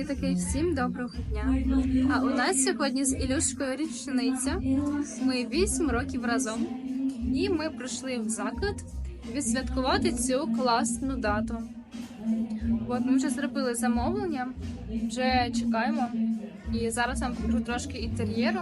Всім привітки, всім доброго дня. А у нас сьогодні з Ілюшкою річниця. Ми 8 років разом. І ми прийшли в заклад відсвяткувати цю класну дату. От ми вже зробили замовлення, вже чекаємо. І зараз вам покажу трошки інтер'єру.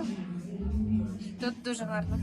Тут дуже гарно.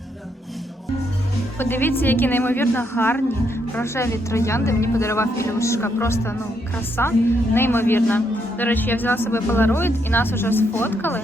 Подивіться, які неймовірно гарні рожеві троянди мені подарував Ілюшка. Просто ну краса неймовірна. До речі, я взяла собою полароїд і нас уже сфоткали.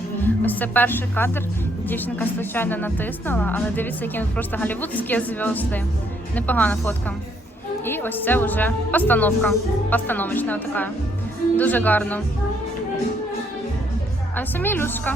Ось це перший кадр. Дівчинка случайно натиснула, але дивіться, які просто голівудські зв'язки. Непогана фотка. І ось це вже постановка. Постановочна така. Дуже гарно. А самі Ілюшка.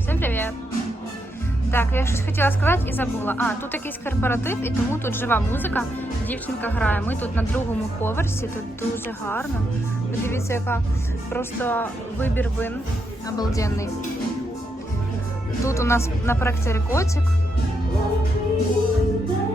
Всім привіт! Так, я щось хотіла сказати і забула. А, тут якийсь корпоратив, і тому тут жива музика. Дівчинка грає. Ми тут на другому поверсі, тут дуже гарно. Подивіться, яка просто вибір вин обалденний. Тут у нас на проекторі котик.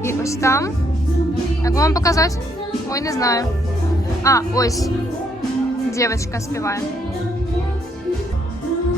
І ось там. Як вам показати? Ой, не знаю. А, ось. Дівчинка співає.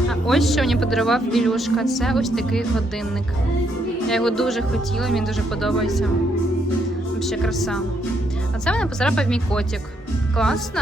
А ось що мені подарував Ілюшка. Це ось такий годинник. Я його дуже хотіла, мені дуже подобається. Взагалі краса. А це мене поцарапав мій котик. Класно.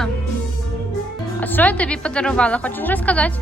А що я тобі подарувала? Хочеш розказати?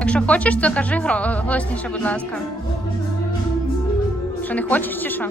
Якщо хочеш, то кажи голосніше, будь ласка. Що не хочеш чи що?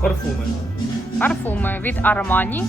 Парфуми. Парфуми від Armani.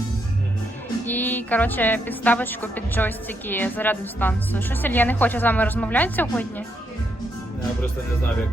І, коротше, підставочку під джойстики, зарядну станцію. Щось Ілья не хоче з вами розмовляти сьогодні. Я просто не знав, як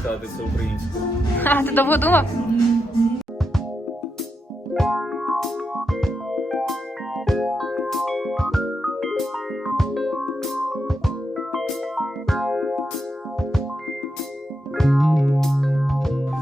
сказати це українською. А, ти довго думав?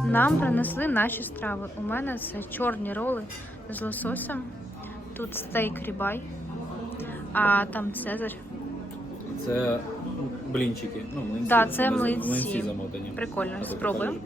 Нам принесли наші страви. У мене це чорні роли з лососем. Тут стейк рібай, а там цезарь. Це блінчики. Ну, млинці. Да, це Млинці млинці. замотані. Прикольно, А спробуємо.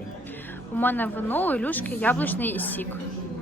У мене вино, у Ілюшки яблучний і сік.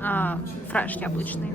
А, фреш яблучний.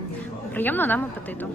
Приємного нам апетиту.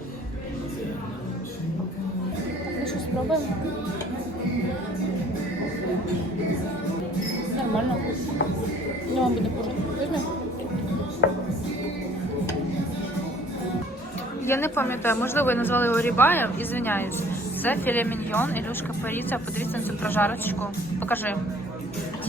Ну що, спробуємо? Нормально. Не вам буде хуже. Візьми. Я не пам'ятаю, можливо, я назвала його рібаєм, і звиняюсь. Це філе міньйон, Ілюшка Фаріця. Подивіться на цю прожарочку. Покажи.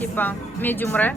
Типа medium rare,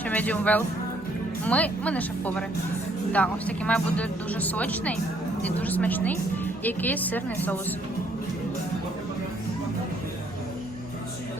ще medium well. Ми, ми не шеф-повари. Да, ось такий має бути дуже сочний і дуже смачний. І якийсь сирний соус.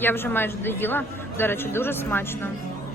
Я вже майже доїла. До речі, дуже смачно.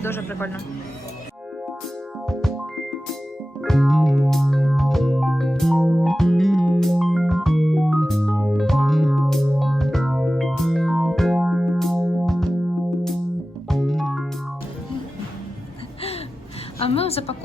Дуже прикольно.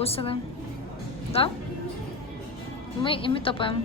Вже. Да? Ми і ми топаємо.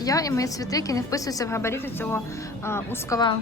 Я і мої цвіти, які не вписуються в габаріти цього а, узкого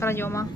прийома.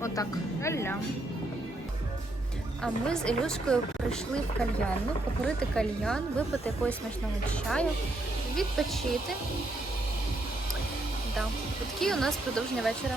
Отак. Ля. А ми з Ілюшкою прийшли в кальянну, покурити кальян, випити якогось смачного чаю, відпочити. Да. Такий у нас продовження вечора.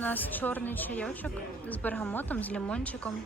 Нас чорний чайочок з бергамотом, з лимончиком.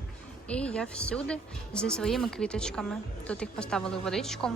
І я всюди зі своїми квіточками. Тут їх поставили водичку.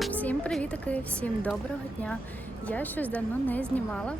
Всім привітки, всім доброго дня. Я щось давно не знімала.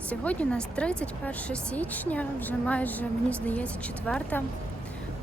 Сьогодні у нас 31 січня, вже майже, мені здається, четверта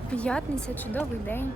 п'ятниця, чудовий день.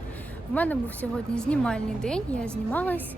У мене був сьогодні знімальний день, я знімалась,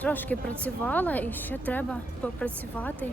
трошки працювала і ще треба попрацювати.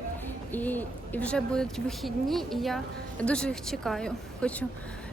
І, і вже будуть вихідні, і я дуже їх чекаю. Хочу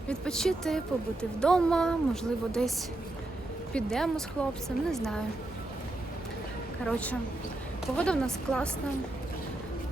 відпочити, побути вдома, можливо, десь підемо з хлопцем, не знаю. Коротше, погода в нас класна.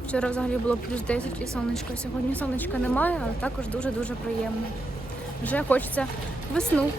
Вчора взагалі було плюс 10 і сонечко. Сьогодні сонечка немає, але також дуже-дуже приємно. Вже хочеться весну.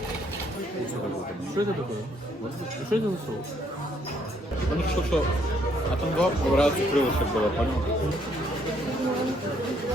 Что это такое? Вот это- Что это за соус? У них что, что? А там два разных крылышек было, понял?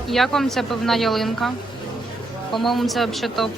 Як вам ця пивна ялинка? По-моєму, це взагалі топ.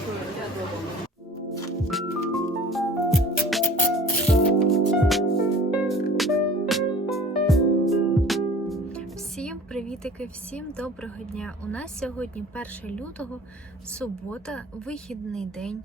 Всім доброго дня. У нас сьогодні 1 лютого, субота, вихідний день.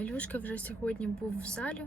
Ілюшка вже сьогодні був в залі,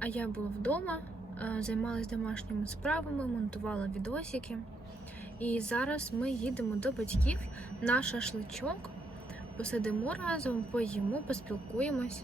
а я була вдома, а, займалась домашніми справами, монтувала відосики. І зараз ми їдемо до батьків на шашличок. Посидимо разом, поїмо, поспілкуємось.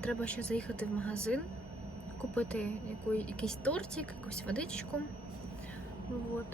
Треба ще заїхати в магазин, купити якийсь тортик, якусь водичку. Вот.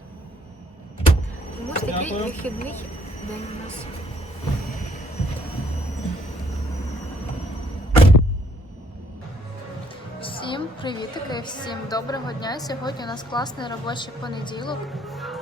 Тому ось такий вихідний день у нас. Всім привітики, всім доброго дня. Сьогодні у нас класний робочий понеділок.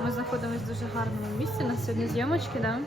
Ми знаходимося в дуже гарному місці. У нас сьогодні зйомочки, да?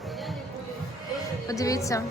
Подивіться,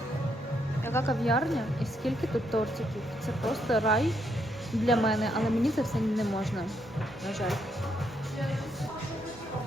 яка кав'ярня і скільки тут тортиків. Це просто рай для мене, але мені це все не можна. На жаль.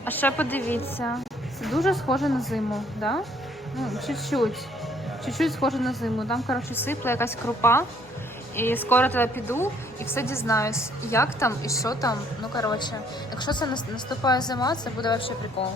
А ще подивіться. Дуже схоже на зиму, да? Ну, чуть-чуть. Чуть-чуть схоже на зиму. Там, коротше, сипла якась крупа. І скоро туди піду і все дізнаюсь, як там і що там. Ну коротше, якщо це наступає зима, це буде взагалі прикол.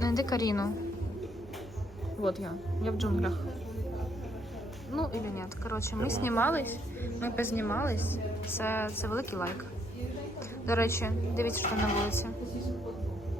Найди Каріну. Вот я. Я в джунглях. Ну или нет. Коротше, ми знімались, ми познімались. Це, це великий лайк. До речі, дивіться, що на вулиці.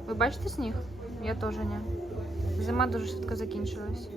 Ви бачите сніг? Я теж ні. Зима дуже швидко закінчилась.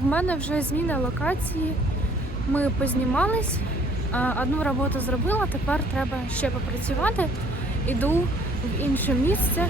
В мене вже зміна локації. Ми познімались, одну роботу зробила, тепер треба ще попрацювати. Іду в інше місце.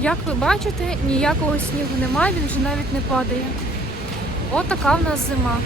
Як ви бачите, ніякого снігу немає, він вже навіть не падає. От така в нас зима.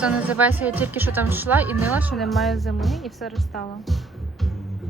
Це називається, я тільки що там йшла і нила, що немає зими і все розстало.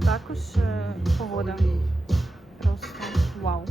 Також е, погода. Просто вау.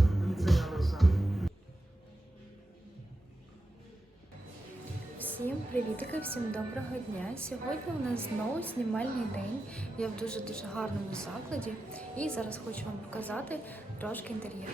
Всім привітики, всім доброго дня. Сьогодні у нас знову знімальний день. Я в дуже дуже гарному закладі і зараз хочу вам показати трошки інтер'єру.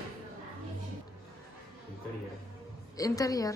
Интерьер. Інтер'єр.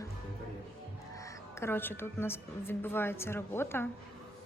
Коротше, тут у нас відбувається робота,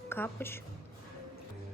капоч.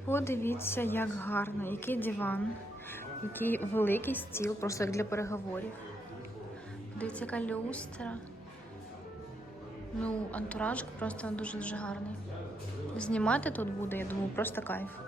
Подивіться, як гарно, який диван, який великий стіл, просто як для переговорів. Подивіться, яка люстра. Ну, антураж просто дуже-дуже гарний. Знімати тут буде, я думаю, просто кайф.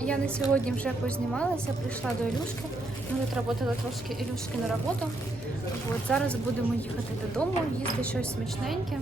Я на сьогодні вже познімалася, прийшла до Ілюшки. Ми тут працювали трошки Ілюшки на роботу. От зараз будемо їхати додому, їсти щось смачненьке.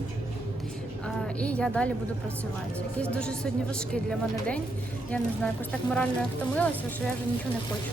І я далі буду працювати. Якийсь дуже сьогодні важкий для мене день. Я не знаю, якось так морально я втомилася, що я вже нічого не хочу.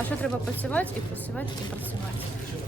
А що треба працювати і працювати і працювати.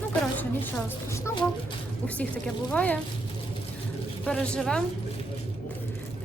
Ну, коротше, нічого страшного. У всіх таке буває. Переживемо.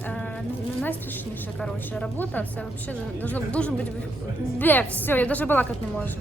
Е, ну, найстрашніша, коротше, робота це взагалі дуже, дуже бути. Бля, все, я навіть балакати не можу.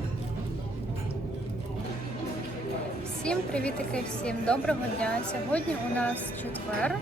Всім привітики, всім доброго дня. Сьогодні у нас четвер.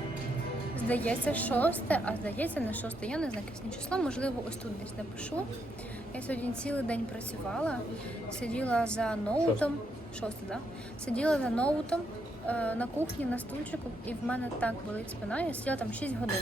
Здається, шосте, а здається, не шосте. Я не знаю якісне число, можливо, ось тут десь напишу. Я сьогодні цілий день працювала, сиділа за ноутом. Шосте, да? Сиділа за ноутом е, на кухні на стульчику, і в мене так болить спина. Я сиділа там 6 годин.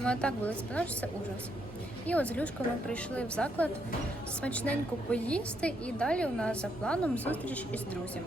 У мене так болить спина, це ужас. І от з Люшкою ми прийшли в заклад смачненько поїсти, і далі у нас за планом зустріч із друзями.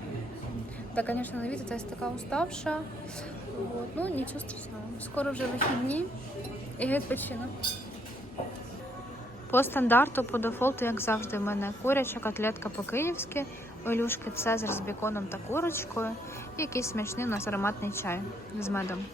Так, звісно, на відео я така уставша. От, ну нічого страшного. Скоро вже вихідні і відпочину. По стандарту, по дефолту, як завжди, в мене куряча котлетка по-київськи, у Ілюшки цезар з біконом та курочкою і якийсь смачний у нас ароматний чай з медом.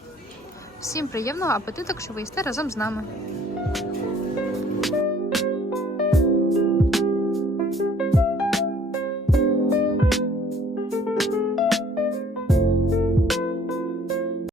Всім приємного апетиту, якщо ви їсте разом з нами.